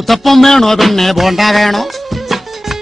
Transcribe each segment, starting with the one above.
വേണോ? പിന്നെ ബോണ്ട വേണോ?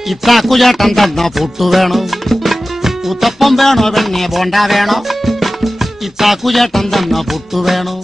ഇത്താക്കു ചേട്ടൻ തന്ന പുട്ടു വേണോ? ഉത്തപ്പം വേണോ? പിന്നെ ബോണ്ട വേണോ? ഇത്താക്കു ചേട്ടൻ തന്ന പുട്ടു വേണോ?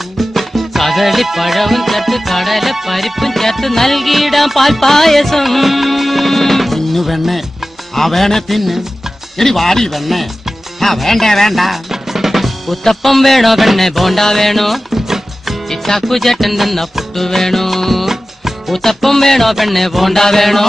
കദളിപ്പഴവും ചേർത്ത് കടല പരിപ്പും ചേർത്ത് നൽകിയിടാം പാൽപായസം തിന്നു പെണ്ണെ. ആ വേണേ തിന്ന്. എടി വാടി പെണ്ണെ. ആ വേണ്ട വേണ്ട. ഉത്തപ്പം വേണോ പെണ്ണെ? ബോണ്ട വേണോ? ഇത്താക്കുചേട്ടൻ തന്ന പുട്ടു വേണോ? ഉത്തപ്പം വേണോ പെണ്ണെ പോണ്ട വേണോ?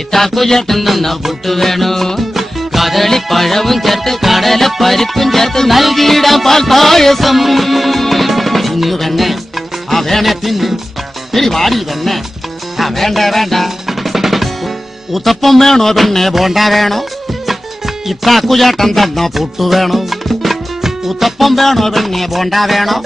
ഇത്താക്കു ചേട്ടൻ തന്ന പുട്ടു വേണോ? കദളിപ്പഴവും ചേർത്ത് കടല പരിപ്പും ചേർത്ത് നൽകിയിടാൻ പാൽപായസം തിന്നു തന്നെ ആ വേണേ തിന്നു. എടി വാടി തന്നെ ആ വേണ്ട വേണ്ട. ഉത്തപ്പം വേണോ പെണ്ണെ ബോണ്ട വേണോ? ഇത്താക്കു ചേട്ടൻ തന്ന പുട്ടു വേണോ? ഉത്തപ്പം വേണോ പെണ്ണെ ബോണ്ട വേണോ?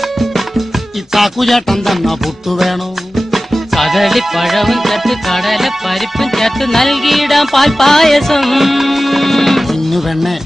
ഇത്താക്കു ചേട്ടൻ തന്ന പുട്ടു വേണോ? കദളിപ്പഴവും ചേർത്ത് കടല പരിപ്പും ചേർത്ത് നൽകിയിടാം പാൽപ്പായസം തിന്നു പെണ്ണെ.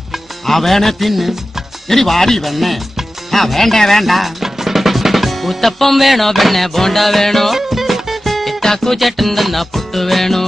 ആ വേണേ തിന്ന്. എടി വാടി പെണ്ണേ. ആ വേണ്ട വേണ്ട. ഉത്തപ്പം വേണോ പെണ്ണെ? ബോണ്ട വേണോ? ഇത്താക്കു ചേട്ടൻ തന്ന പുട്ടു വേണോ?